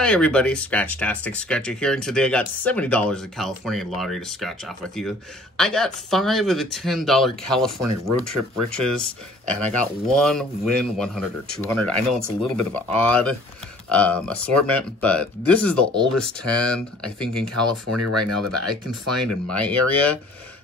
Hi everybody, Scratchtastic Scratcher here, and today I got $70 of California Lottery to scratch off with you. I got five of the $10 California Road Trip Riches, and I got one win 100 or 200. I know it's a little bit of an odd um, assortment, but this is the oldest 10, I think, in California right now that I can find in my area.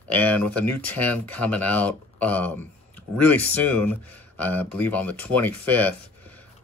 And with a new 10 coming out um, really soon, uh, I believe on the 25th,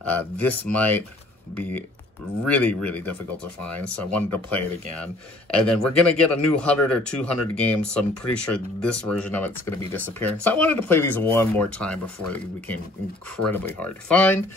uh, this might be really, really difficult to find. So I wanted to play it again. And then we're going to get a new 100 or 200 games. So I'm pretty sure this version of it's going to be disappearing. So I wanted to play these one more time before they became incredibly hard to find,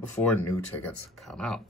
before new tickets come out.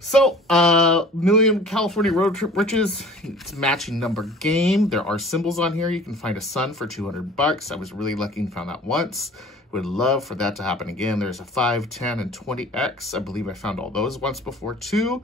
So, uh, Million California Road Trip Riches, it's matching number game. There are symbols on here. You can find a sun for 200 bucks. I was really lucky and found that once. Would love for that to happen again. There's a 5, 10, and 20X. I believe I found all those once before too.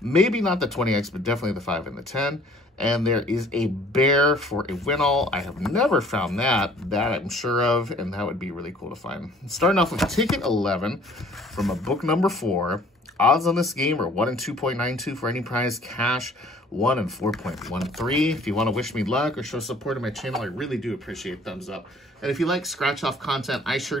Maybe not the 20X, but definitely the 5 and the 10. And there is a bear for a win-all. I have never found that. That I'm sure of, and that would be really cool to find. Starting off with ticket 11 from a book number 4. Odds on this game are 1 and 2.92 for any prize, cash 1 and 4.13. If you want to wish me luck or show support to my channel, I really do appreciate thumbs up. And if you like scratch off content, I sure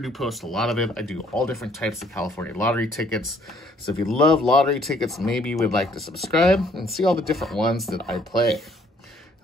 do post a lot of it. I do all different types of California lottery tickets. So if you love lottery tickets, maybe you would like to subscribe and see all the different ones that I play.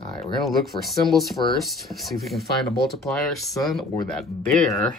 All right, we're going to look for symbols first, see if we can find a multiplier, sun, or that bear.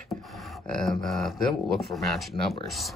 And uh, then we'll look for matching numbers.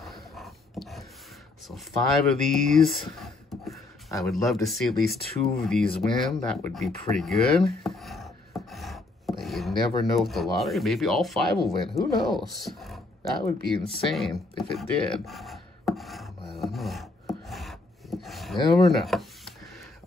So five of these. I would love to see at least two of these win. That would be pretty good. But you never know with the lottery. Maybe all five will win. Who knows? That would be insane if it did. I don't know. Never know.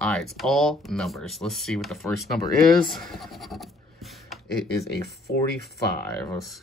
All right, it's all numbers. Let's see what the first number is. It is a 45. Let's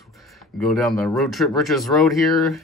go down the road trip riches road here.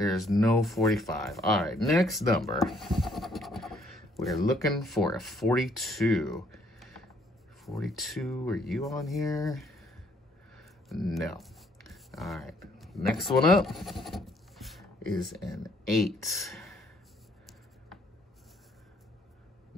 There's no 45. All right, next number. We're looking for a 42. 42, are you on here? No. All right, next one up is an 8.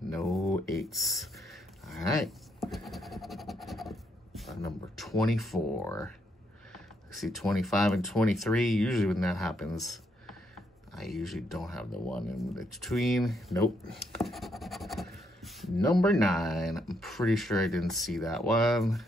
No 8s. All right. Uh, number 24. I see 25 and 23. Usually when that happens, I usually don't have the one in between. Nope. Number nine. I'm pretty sure I didn't see that one.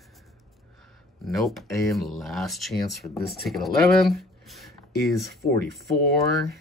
Nope. And last chance for this ticket 11 is 44.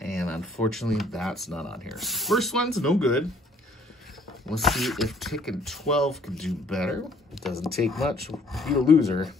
And unfortunately, that's not on here. First one's no good. Let's see if ticket 12 can do better. It doesn't take much. Be a loser.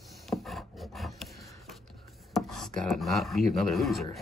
Gotta not be another loser.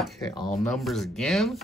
Okay, all numbers again.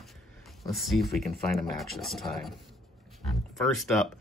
Let's see if we can find a match this time. First up,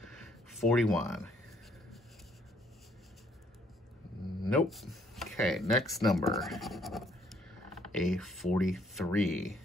41. Nope. Okay, next number a 43.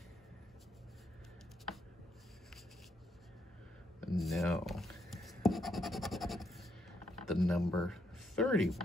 No. The number 31.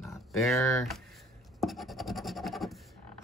Not there.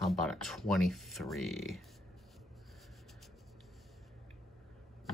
How about a 23?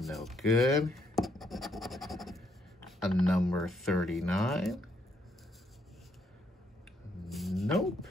No good. A number 39. Nope.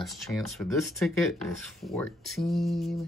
Last chance for this ticket is 14.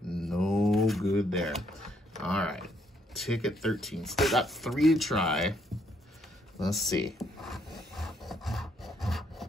No good there. All right. Ticket 13. Still got three to try. Let's see.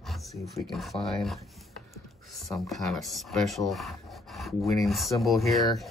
Let's see if we can find some kind of special winning symbol here.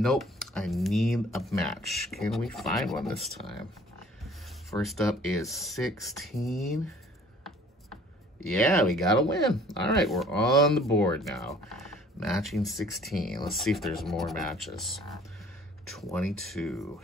Nope, I need a match. Can we find one this time? First up is 16. Yeah, we got a win. All right, we're on the board now. Matching 16. Let's see if there's more matches. 22.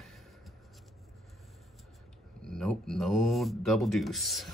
Nope, no double deuce.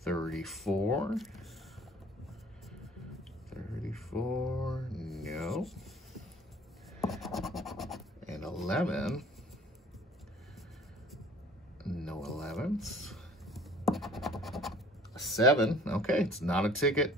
34. 34, no. And 11. No 11s. A 7, okay, it's not a ticket.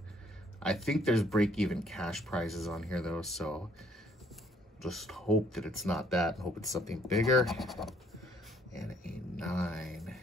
I think there's break-even cash prizes on here though, so just hope that it's not that. Hope it's something bigger. And a 9.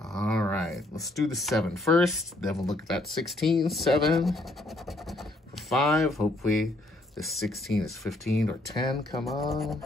All right, let's do the seven first. Then we'll look at that 16, 7 for 5. Hopefully this 16 is 15 or 10. Come on.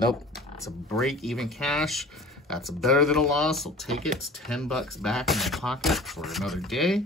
Nope, it's a break even cash. That's better than a loss. I'll take it. It's 10 bucks back in my pocket for another day.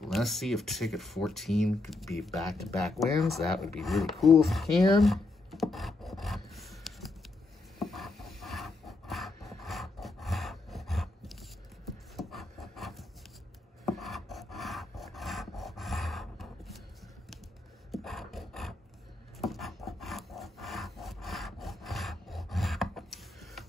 Let's see if ticket 14 could be back-to-back -back wins. That would be really cool if we can.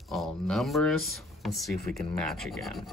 all numbers. Let's see if we can match again.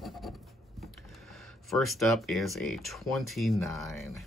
First up is a 29.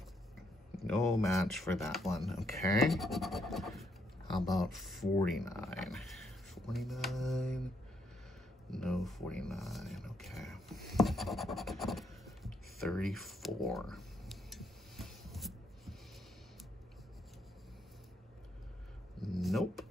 No match for that one, okay. How about 49? 49, no 49, okay. 34. Nope.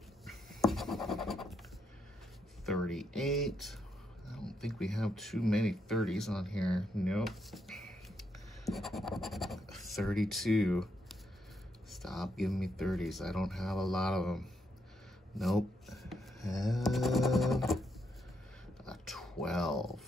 38. I don't think we have too many 30s on here. Nope. 32. Stop giving me 30s. I don't have a lot of them. Nope. And a 12.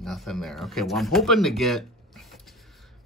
Nothing there. Okay, well, I'm hoping to get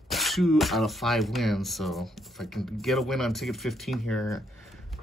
two out of five wins. So if I can get a win on ticket 15 here,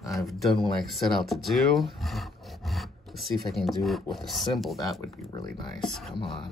I've done what I set out to do. Let's see if I can do it with a symbol. That would be really nice. Come on.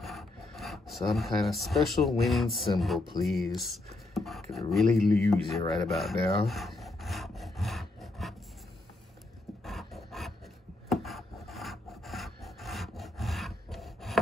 Some kind of special winning symbol, please. Could really lose it right about now.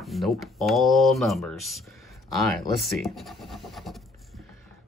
Nope, all numbers. All right, let's see.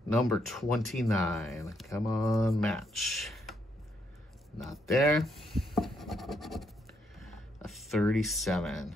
Number 29. Come on, match. Not there. A 37.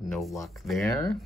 No luck there.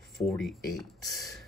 48.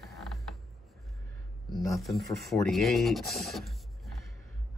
Nothing for 48.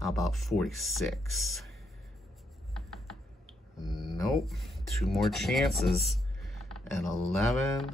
How about 46? Nope. Two more chances. And 11.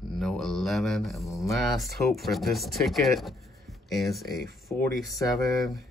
No 11. And last hope for this ticket is a 47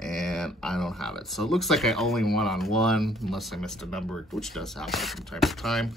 and I don't have it. So it looks like I only won on one, unless I missed a number, which does happen from time to time.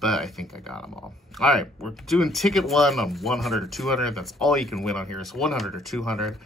But I think I got them all. All right, we're doing ticket one on 100 or 200. That's all you can win on here is 100 or 200.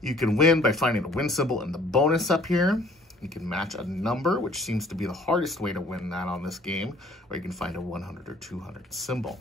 You can win by finding a win symbol in the bonus up here. You can match a number, which seems to be the hardest way to win that on this game, or you can find a 100 or 200 symbol.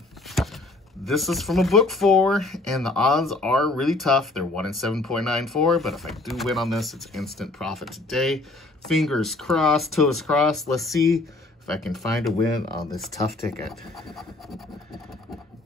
This is from a book four, and the odds are really tough. They're 1 in 7.94, but if I do win on this, it's instant profit today. Fingers crossed, toes crossed. Let's see if I can find a win on this tough ticket.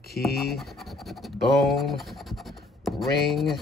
Key, bone, ring,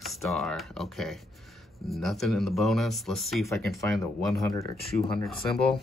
star. Okay, nothing in the bonus. Let's see if I can find the 100 or 200 symbol.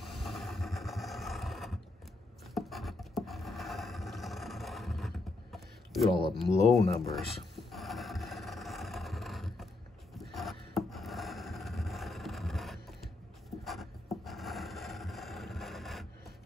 At all the low numbers.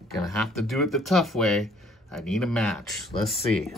Gonna have to do it the tough way. I need a match. Let's see.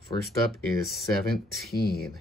First up is 17.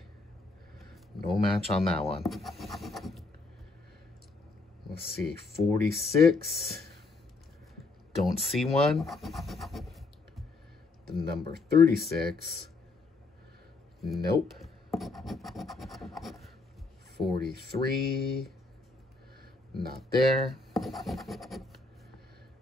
No match on that one. Let's see, 46. Don't see one the number 36. Nope. 43. Not there.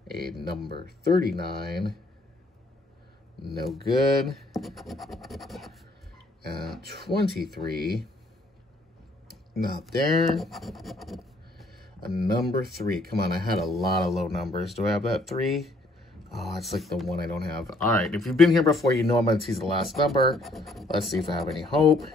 A number 39. No good. Uh, 23. Not there. A number three. Come on, I had a lot of low numbers. Do I have that three? Oh, it's like the one I don't have. All right, if you've been here before, you know I'm going to tease the last number. Let's see if I have any hope.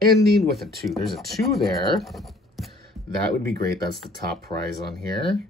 Ending with a two. There's a two there. That would be great. That's the top prize on here.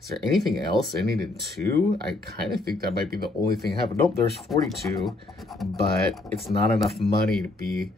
Is there anything else ending in two? I kind of think that might be the only thing I have. Nope, there's 42, but it's not enough money to be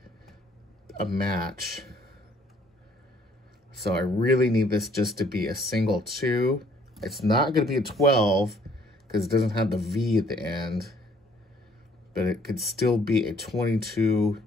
a match. So I really need this just to be a single two. It's not going to be a 12 because it doesn't have the V at the end. But it could still be a 22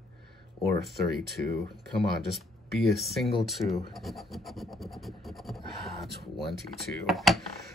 or a 32. Come on, just be a single two. Ah, 22.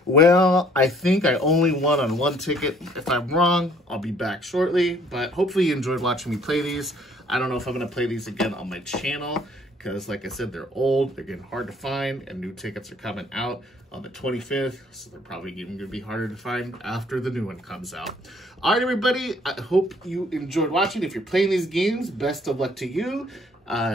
Well, I think I only won on one ticket. If I'm wrong, I'll be back shortly. But hopefully you enjoyed watching me play these. I don't know if I'm going to play these again on my channel because like I said, they're old, they're getting hard to find, and new tickets are coming out on the 25th, so they're probably even going to be harder to find after the new one comes out. All right, everybody, I hope you enjoyed watching. If you're playing these games, best of luck to you. I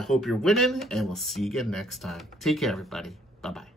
hope you're winning, and we'll see you again next time. Take care, everybody. Bye-bye.